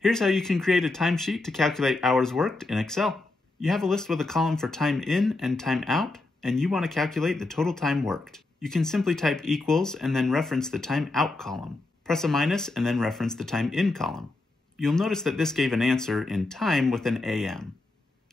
Here's how you can create a timesheet to calculate hours worked in Excel. You have a list with a column for time in and time out, and you want to calculate the total time worked. You can simply type equals and then reference the time out column. Press a minus and then reference the time in column. You'll notice that this gave an answer in time with an AM.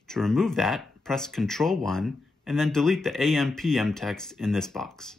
To remove that, press Ctrl 1 and then delete the AM PM text in this box.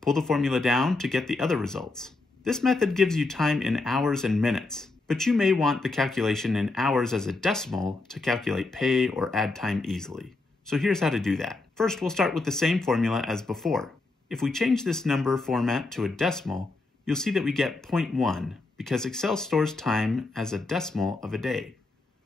Pull the formula down to get the other results. This method gives you time in hours and minutes, but you may want the calculation in hours as a decimal to calculate pay or add time easily. So here's how to do that. First, we'll start with the same formula as before. If we change this number format to a decimal, you'll see that we get 0.1 because Excel stores time as a decimal of a day.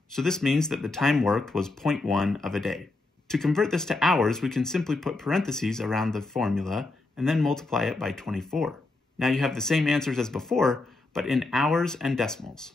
So this means that the time worked was 0.1 of a day. To convert this to hours, we can simply put parentheses around the formula and then multiply it by 24. Now you have the same answers as before, but in hours and decimals.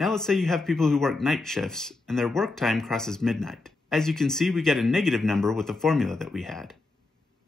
Now let's say you have people who work night shifts and their work time crosses midnight. As you can see, we get a negative number with the formula that we had.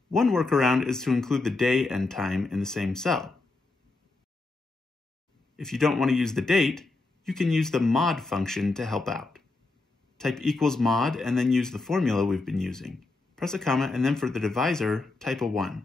One workaround is to include the day and time in the same cell. If you don't want to use the date, you can use the mod function to help out. Type equals mod and then use the formula we've been using. Press a comma and then for the divisor, type a 1.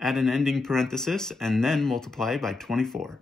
Add an ending parenthesis and then multiply by 24.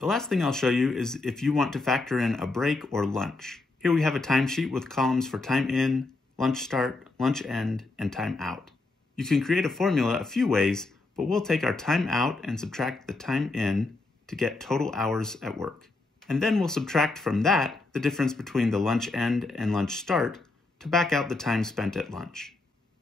The last thing I'll show you is if you want to factor in a break or lunch. Here we have a timesheet with columns for time in, lunch start, lunch end, and time out. You can create a formula a few ways, but we'll take our time out and subtract the time in to get total hours at work. And then we'll subtract from that the difference between the lunch end and lunch start to back out the time spent at lunch.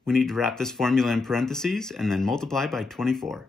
We need to wrap this formula in parentheses and then multiply by 24.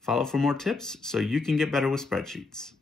Follow for more tips so you can get better with spreadsheets.